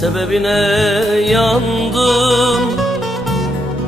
Sebebine yandım.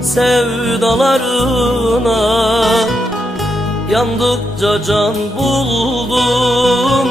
Sevdalarına Yandıkça can buldum.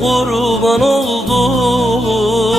Kurban oldum.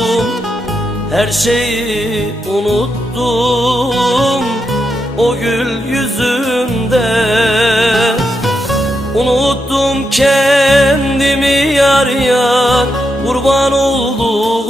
Her şeyi unuttum. O gül yüzünde Unuttum kendimi yar yar. Kurban Leyli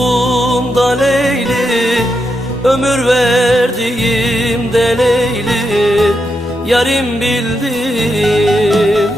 Ömür verdiğim de Leyli Yarim bildim.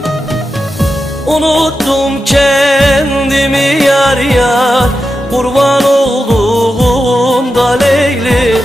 Unuttum kendimi yar yar Kurban olduğum da Leyli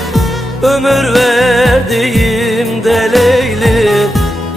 Ömür verdiğim de Leyli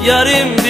Yarim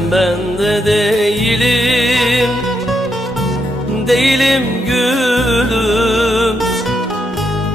Ben bende değilim. Değilim gülüm.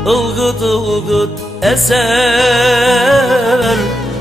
Ilgıt ılgıt eser.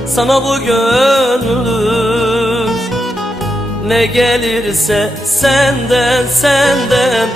Sana bu gönlüm. Ne gelirse senden senden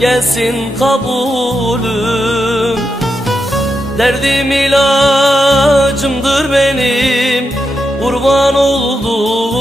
Gelsin kabulüm. Derdim ilacımdır benim. Kurban olduğum da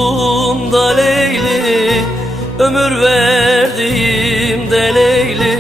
Ömür verdiğim de Leyli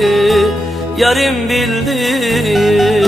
Yarim bildim.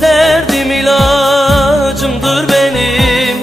Derdim ilacımdır benim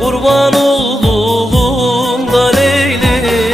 Kurban olduğumda Leyli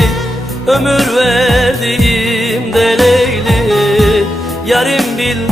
Ömür verdiğim de Leyli Yarim bildim.